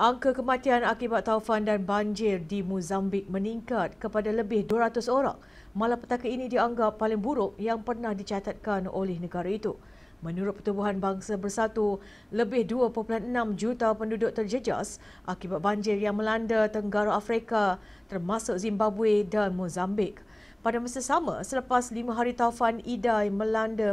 Angka kematian akibat taufan dan banjir di Mozambik meningkat kepada lebih 200 orang. Malapetaka ini dianggap paling buruk yang pernah dicatatkan oleh negara itu. Menurut Pertubuhan Bangsa Bersatu, lebih 2.6 juta penduduk terjejas akibat banjir yang melanda Tenggara Afrika termasuk Zimbabwe dan Mozambik. Pada masa sama, selepas lima hari taufan Idai melanda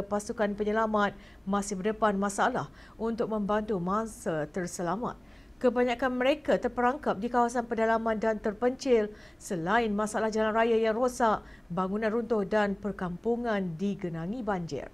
pasukan penyelamat masih berdepan masalah untuk membantu masa terselamat. Kebanyakan mereka terperangkap di kawasan pedalaman dan terpencil selain masalah jalan raya yang rosak, bangunan runtuh dan perkampungan digenangi banjir.